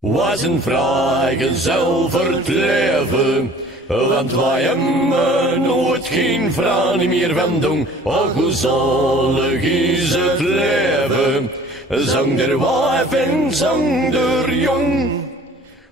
Was een voor het leven, want wij hebben nooit geen vrouw meer van doen. Och, hoe zalig is het leven, zong der wijf en zong der jong.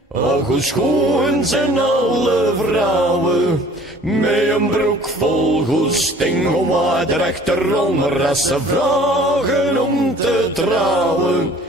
Och, hoe schoon zijn alle vrouwen, met een broek vol goesting, om wat rechteronder als vragen om te trouwen.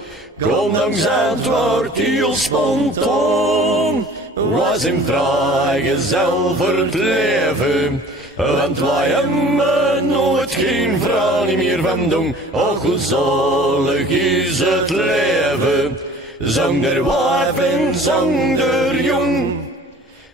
Ondanks het wordt heel spontaan, was in vrijgezel voor het leven. Want wij hebben nooit geen vrouw meer van doen, och hoe zalig is het leven. Zong der wijf en zong der jong,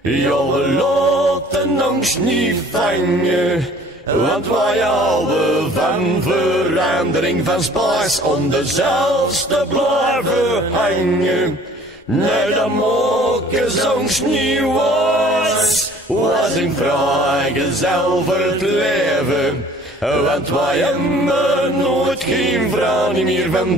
we laten ons niet vangen. Want wij houden van verandering van spaas om dezelfde blijven hangen. Nee, dat mogen zongs niet was, was een vrijgezel voor het leven. Want wij hebben nooit geen vrouw meer van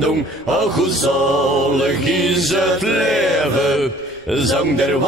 doen, oh hoe zalig is het leven. Zong der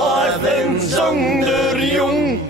en zong der jong.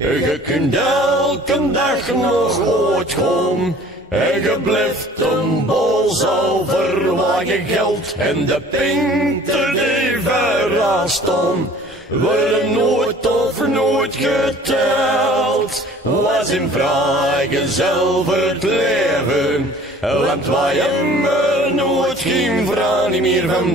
Je kunt elke dag nog ooit gaan. En je blijft een bol over je geld en de pinten die verrast om. Worden nooit of nooit geteld. Was in vrijgezel voor het leven. Want wij hebben nooit geen vrouw meer van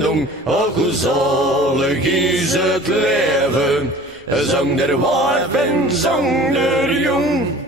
doen. Och, hoe zalig is het leven. Zong der wijf en zong der jong.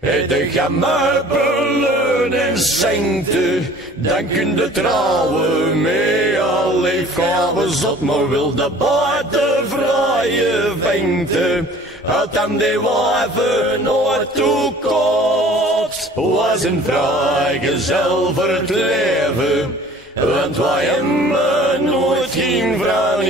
De gammabelen en zengte, dan kun de trouwen mee al leef zot, maar wil de buiten vrije vengte. Had dan de wijven nooit toekomst, was een vrijgezel voor het leven. Want wij geen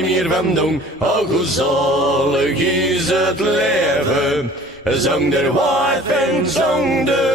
vrouw meer van doen. Oh, hoe zalig is het leven. Zong der en zong der.